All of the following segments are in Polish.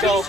ciało.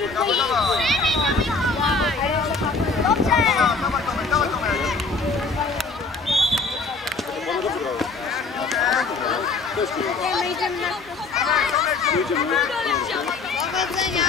My idziemy na... Powodzenia!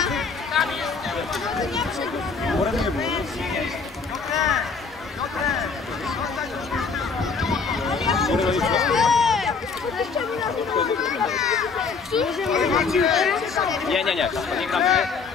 Nie, nie, nie, Kasper, nie gramy.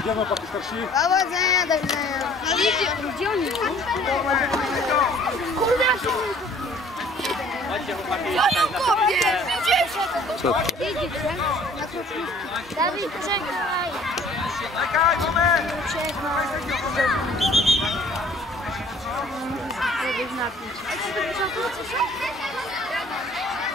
Idziemy papi starsi. Powodzenia, do widzenia. No widzicie, gdzie oni są? Kurde, jak się... Chodźcie, chłopaki. kopie! Widzicie? Co? Widzicie? Na kroplówki. Dawid, czekaj! Czekaj, moment!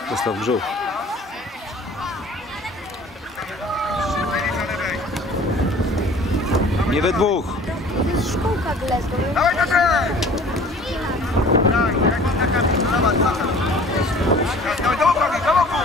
Dostał w brzuch. Nie we dwóch. To jest szkółka Glasgow. Dawaj, Piotrek! Tak, jak on taka Dawaj, dawaj. Do boku, do boku!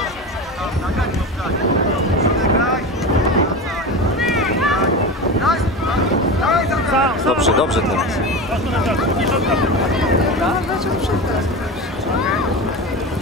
Dobrze, dobrze teraz.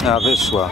A, wyszła.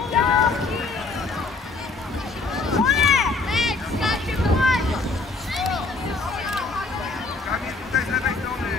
Kamil, tutaj z lewej strony.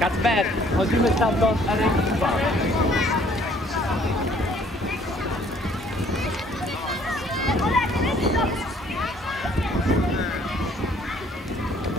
Kacper, chodzimy stamtąd, ale.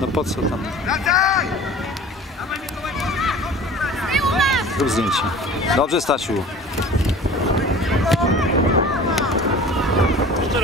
No po co tam? Zrób zdjęcie. Dobrze, Stasiu.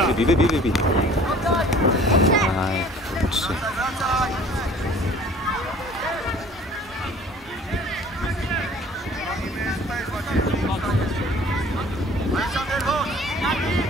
Wybij, wybij, wybij. Aj, kurczę. Chodź!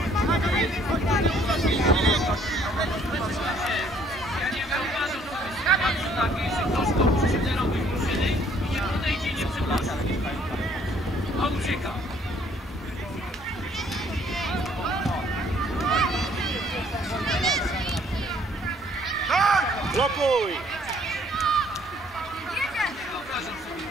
Blokuj!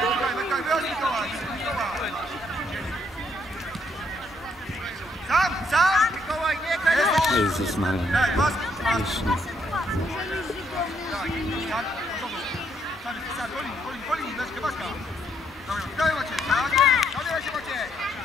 Mikołaj, Mikołaj, wychodź, Mikołaj! Mikołaj. Sam, sam! Mikołaj, nie graj! Jezus Maria. Daj, pas, pas! Jeszcze. Tak, tak, Sami, sami, Polin, Polin, Polin, Leszkę, Baśka. Dobra, daj Maciej, tak? Dawaj Maciej, Maciej!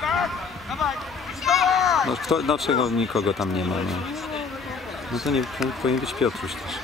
Tak, dawaj! Mikołaj! No, kto, dlaczego nikogo tam nie ma? No, no to nie to powinien być Piotruś też.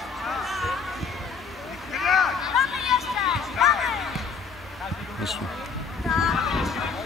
Wyszło.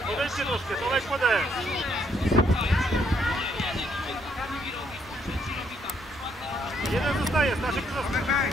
Podejdźcie troszkę, Tomek podejdź. Jeden zostaje, Staszek zostaje.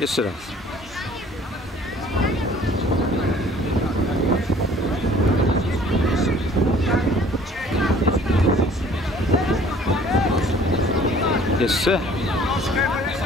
Jeszcze raz. Jeszcze? Troszkę wyżej!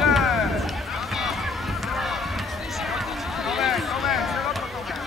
Tomek, Tomek, szeroko Tomek!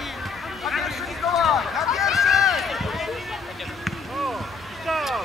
Na pierwszy Mikołaj, na pierwszy! O, strzał.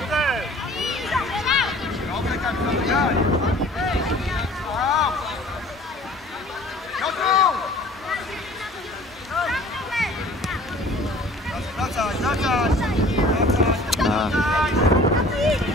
Podejdź. Dobre Kamil, dobre, graj! Wow! Piotru! Wracaj, wracaj! Wracaj! A,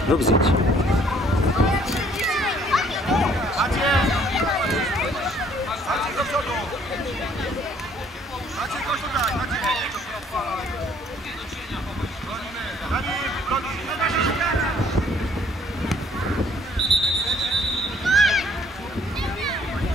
rób bronimy!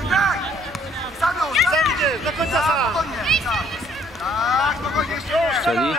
Graj! Samuel! Sam idziesz, do końca Tak, spokojnie! Tak, spokojnie, jeszcze! Strzeli?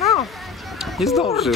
No. Nie zdążył.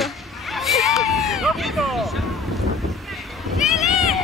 Robi to.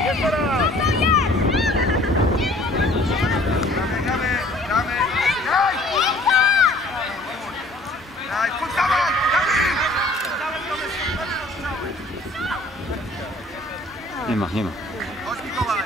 Jeszcze raz. Nie ma, nie ma. Chodź Mikołaj!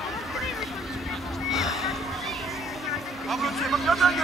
Obróć się, bo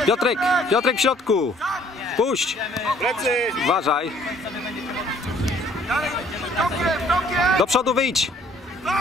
Piotrek Piotrek, w środku. Puść. Uważaj. Do przodu wyjdź. Na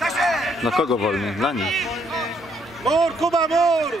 Tak, tak. Kogo wolny? Dla nich. Mur, Kuba, mur.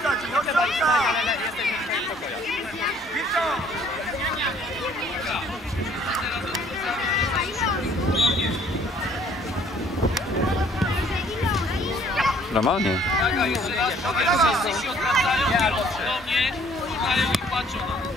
Od środka, czyli od środka! Wiktor! Normalnie.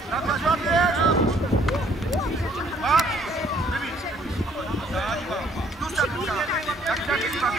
Zabrać łapiesz! Łap! Wybij! Dusza piłka! Jak jak piłka!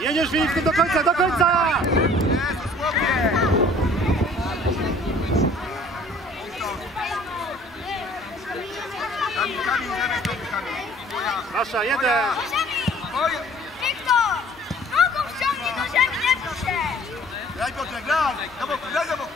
Jedziesz Filipku do końca, do końca. Jezus, chłopie! Kamil, Kamil, lewej nogi, Kamil. Nasza, jeden. Oj, Wiktor! Nogą ściągnij do ziemi, nie bój się! graj Piotrek, graj! Do boku, graj do boku!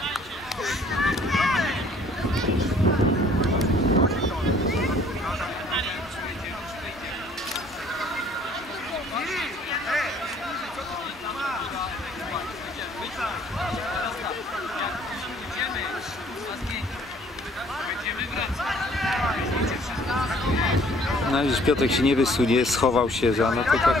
Piotrek się nie wysunie, schował się za, no to tak.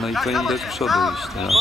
No i powinien do przodu iść teraz.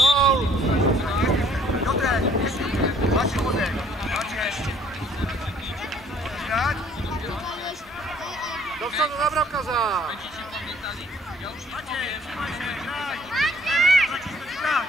Do przodu na bramkarza.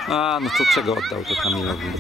A, no to czego oddał to Kamilowi?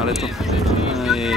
Ale to... Ej,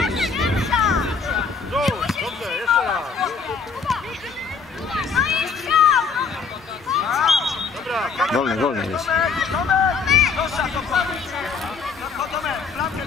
wolny, wolny jest. Tomek, Tomek! Proszę, to Tomek! No, Tomek, bramkę!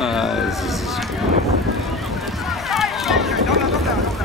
A, Jezus. Dobra, dobra, dobra.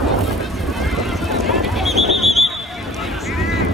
Filip!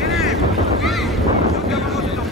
Filip! Piątka pomocy domu.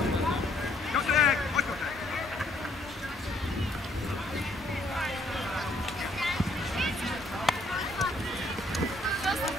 Piotrek, chodź Piotrek.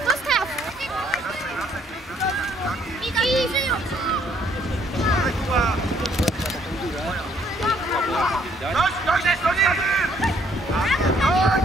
Zostaw! I żyją! Dawaj, Kuba. Chodź, chodź, to nie! Chodź!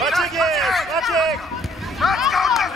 Maciek jest, Maciek. Maćka, oddaj!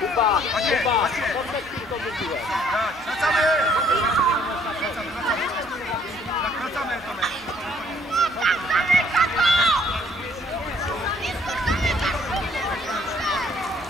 Kuba, Maciej, Kuba, Maciej. Tomek tylko mówiłem. Tak, Wracamy! Wracamy, wracamy. Tak, wracamy, Tomek.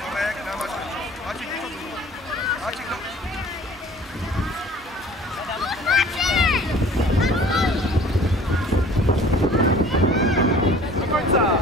Tomek, na Maciek. Maciek, nie gotuj. Maciek, do... Do końca!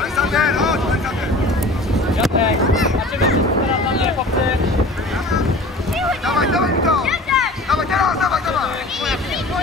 Aleksander, chodź, Aleksander. Piotrek, a ciebie wszyscy teraz na mnie chłopcy. Dawaj, dawaj mi to! Dawaj, teraz, dawaj, dawaj!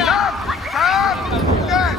Tam, tam!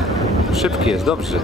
Nie! Dobrze.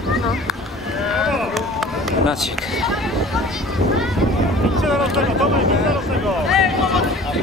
Maciek. Idźcie na Tomek, idź na rożnego.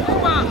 Zostań.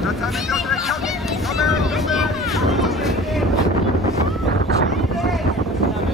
Wracamy Piotrek, Piotrek. Tomek, Tomek.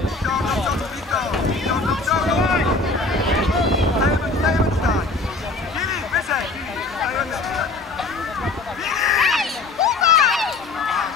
Wiktor, do przodu, Wiktor. Wiktor, do przodu. Stajemy, stajemy tutaj. Filip, wyżej. Stajemy.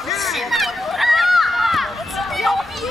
Filip!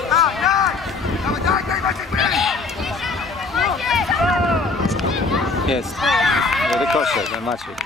Daj, daj! Dawaj, daj, daj, Maciek, bryj! Jest. Rykosze, Maciek.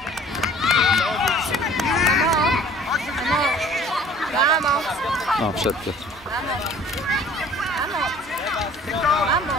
No, przed Piotr.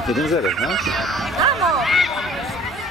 1-0, no?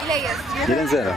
Ile jest? 1-0.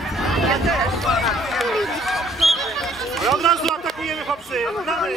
Ale od razu atakujemy chłopcy. Dawaj!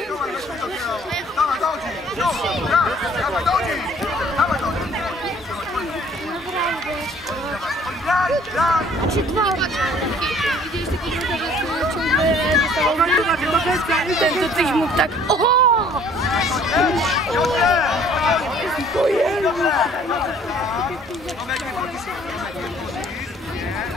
Dawaj! Dawaj! Graj, graj! Czy dwa? Ten, to coś mógł tak... Oho!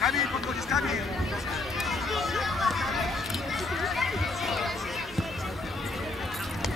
Kamil, podchodzisz, Kamil!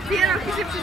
Zbieram się przez...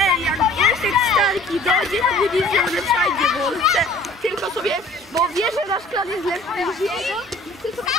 Ej, jak Jacek Starki dojdzie, to by nic nie przejdzie, bo on chce tylko sobie... Bo wie, że nasz klan jest lepszy niż jego. i chce sobie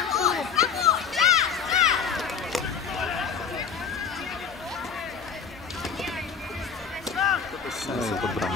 Sensu pod bramą.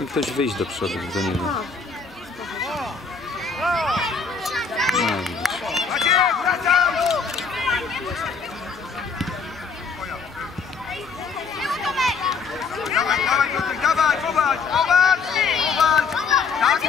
I ktoś wyjść do przodu, do niego. No,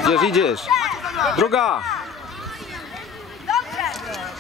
Idziesz, idziesz. Druga! Dobrze!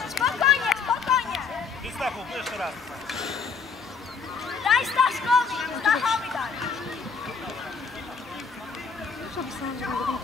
Spokojnie, spokojnie! I Stachu, jeszcze raz. Daj Staszkowi! Stachowi daj!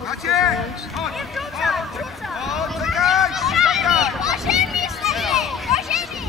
Maciek! Chodź! Nie wrzucaj, wrzucaj! O, czekaj! Czekaj! Po ziemi, Stefie! Po ziemi!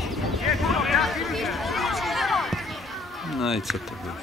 Ja! No i co to było?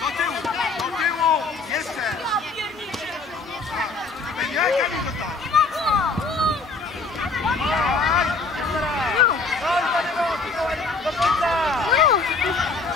Do tyłu, do tyłu! Jeszcze! Nie, Kamil zostań!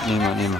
Nie ma, nie ma.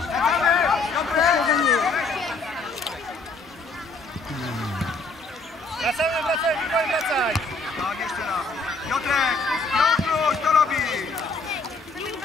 Wracamy, wracaj, Mikołaj, wracaj. Tak, jeszcze raz. Piotrek! Piotruś, co robi? Filip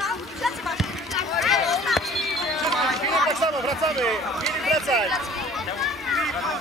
tak samo, wracamy. Filip, wracaj. Tak, za to.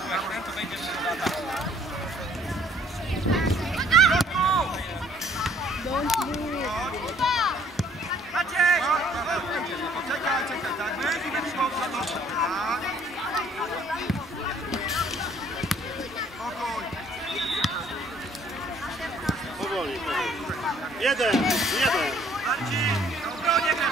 Tak. Spokój.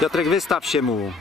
Piotrek, wystaw się mu.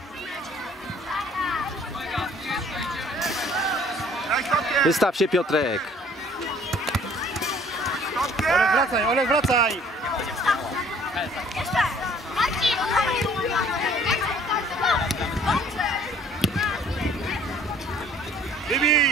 Wystaw się, Piotrek. Olek, wracaj, Olek, wracaj.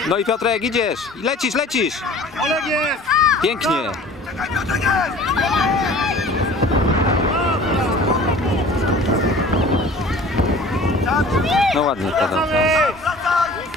No i Piotrek, idziesz. I Lecisz, lecisz. Olek jest. Pięknie. Czekaj, Piotrek jest! No ładnie podał.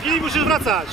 Filip, musisz wracać.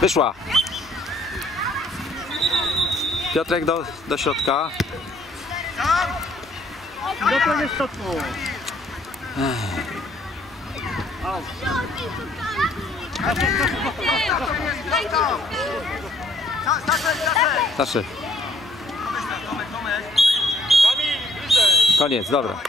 Wyszła. Piotrek do, do środka. Tam! Do prawie szczotku. Staszek, Staszek! Staszek, Kamil, bliżej. koniec, dobra.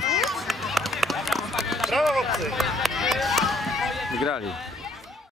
Wygrali.